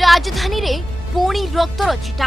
ରାଜଧାନୀରେ ପୁଣି ରକ୍ତର ଛିଟା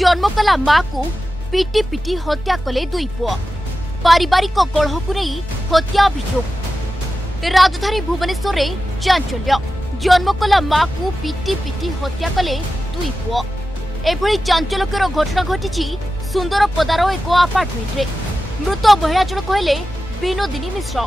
ଜନ୍ମକଲା ମାକୁ ପିଟି ପିଟି ହତ୍ୟା କଲେ ଦୁଇ ପୁଅ ପାରିବାରିକ କଳହକୁ ନେଇ ହତ୍ୟା ଅଭିଯୋଗ ରାଜଧାନୀ ଭୁବନେଶ୍ୱରରେ ଚାଞ୍ଚଲ୍ୟ ଜନ୍ମକଲା ମାକୁ ପିଟି ପିଟି ହତ୍ୟା କଲେ ଦୁଇ ପୁଅ ଏଭଳି ଚାଞ୍ଚଲ୍ୟକର ଘଟଣା ଘଟିଛି ସୁନ୍ଦରପଦାର ଏକ ଆପାର୍ଟମେଣ୍ଟରେ ମୃତ ମହିଳା ଜଣକ ହେଲେ ବିନୋଦିନୀ ମିଶ୍ର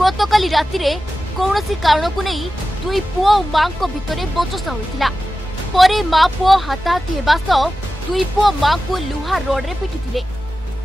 ଗତକାଲି ରାତିରେ କୌଣସି କାରଣକୁ ନେଇ ଦୁଇ ପୁଅ ଓ ମାଙ୍କ ଭିତରେ ବଚସା ହୋଇଥିଲା ପରେ ମା ପୁଅ ହାତାହାତି ହେବା ସହ ଦୁଇ ପୁଅ ମାଙ୍କୁ ଲୁହା ରଡ୍ରେ ପିଟିଥିଲେ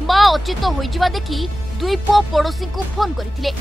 ମା ଅଚେତ ହୋଇଯିବା ଦେଖି ଦୁଇ ପୁଅ ପଡ଼ୋଶୀଙ୍କୁ ଫୋନ୍ କରିଥିଲେ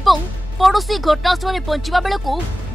ଏବଂ ପଡ଼ୋଶୀ ଘଟଣାସ୍ଥଳରେ ପହଞ୍ଚିବା ବେଳକୁ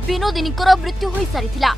ବିନୋଦିନୀଙ୍କର ମୃତ୍ୟୁ ହୋଇସାରିଥିଲା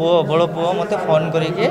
ପୁଅ ବଡ଼ ପୁଅ ମୋତେ ଫୋନ୍ କରିକି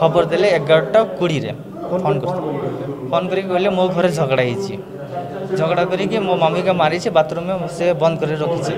ଖବର ଦେଲେ ଏଗାରଟା କୋଡ଼ିଏରେ ଫୋନ୍ କରି ଫୋନ୍ କରିକି କହିଲେ ମୋ ଘରେ ଝଗଡ଼ା ହେଇଛି ঝগড়া করিকি ମୋ ମମିକି ମାରିଛି ବାଥରୁମ୍ରେ ସେ ବନ୍ଦ କରି ରଖିଛି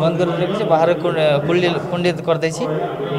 ବନ୍ଦ କରି ରଖିଛି ବାହାରେ କୁଣ୍ଡିତ କରିଦେଇଛି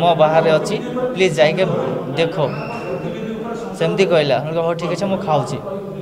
ମୋ ବାହାରେ ଅଛି ପ୍ଲିଜ୍ ଯାଇକି ଦେଖ ସେମିତି କହିଲା ହଉ ଠିକ୍ ଅଛି ମୁଁ ଖାଉଛି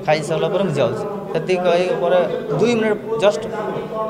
ଖାଇସାରିଲା ପରେ ମୁଁ ଯାଉଛି ସେତିକି କହି ପରେ ଦୁଇ ମିନିଟ୍ ଜଷ୍ଟ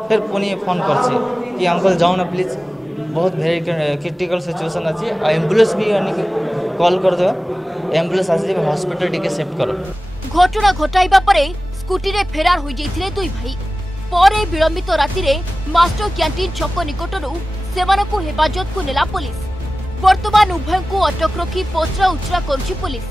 ଫେର୍ ପୁଣି ଫୋନ୍ କରିଛି କି ଅଙ୍କଲ୍ ଯାଉନ ପ୍ଲିଜ୍ ବହୁତ ଭେରି କ୍ରିଟିକାଲ୍ ସିଚୁଏସନ୍ ଅଛି ଆଉ ଆମ୍ବୁଲାନ୍ସ ବି ଆଣିକି କଲ୍ କରିଦେବା ଆମ୍ବୁଲାନ୍ସ ଆସିଯିବେ ହସ୍ପିଟାଲ ଟିକେ ସିଫ୍ଟ କର ଘଟଣା ଘଟାଇବା ପରେ স্কুটিরে ফেরার হয়ে যাই দুই ভাই পরে বিলম্বিত রাতে মাস্টর ক্যান্টিন ছক নিকটর সেমানকু হেফাজতকু নেলা পুলিশ বর্তমান উভয়ঙ্কু অটক রখি পচরা উচরা করুছি পুলিশ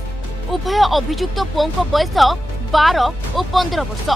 উভয় অভিযুক্ত পুঙ্ক বয়স বার ও পনেরো বর্ষ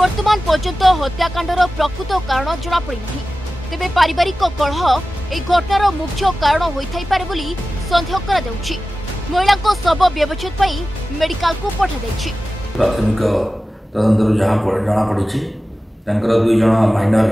বর্তমান পর্যন্ত হত্যাকাণ্ডর প্রকৃত কারণ জনাপড়ি তেবে পারিবারিক কলহ এই ঘটনার মুখ্য কারণ হয়ে বলে সন্দেহ করা যাচ্ছে মহিলা শব ব্যবচ্ছেদ মেডিকাল পঠাযাই প্রাথমিক तदंतर जहाँ जमापड़ी दुईज माइनर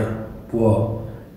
पुओ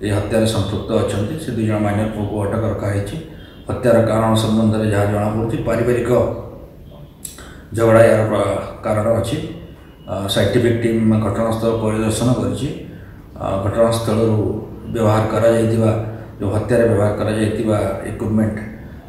ये हत्यार संपुक्त अच्छा से दुईज माइनर पुओ को अटक रखाई हत्यार कारण संबंध में जहाँ जमापड़ी पारिवारिक झगड़ा यार कारण अच्छी सैंटिफिक टीम घटनास्थल परिदर्शन कर घटनास्थल व्यवहार कर जो हत्यार व्यवहार कर इक्विपमेंट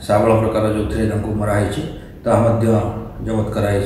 शावल प्रकार जो थे मराई जबत कराई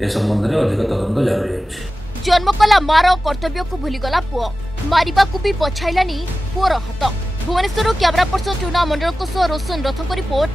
ଏ ସମ୍ବନ୍ଧରେ ଅଧିକ ତଦନ୍ତ ଜାରି ରହିଛି ଜନ୍ମ କଲା ମାର କର୍ତ୍ତବ୍ୟକୁ ଭୁଲିଗଲା ପୁଅ ମାରିବାକୁ ବି ପଛାଇଲାନି ପୁଅର ହାତ ଭୁବନେଶ୍ୱରରୁ କ୍ୟାମେରା ପର୍ସନ ଚୁନା ମଣ୍ଡଳଙ୍କ ସହ ରୋଶନ ରଥଙ୍କ ରିପୋର୍ଟ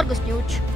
ଅର୍ଗସ୍ ନ୍ୟୁଜ୍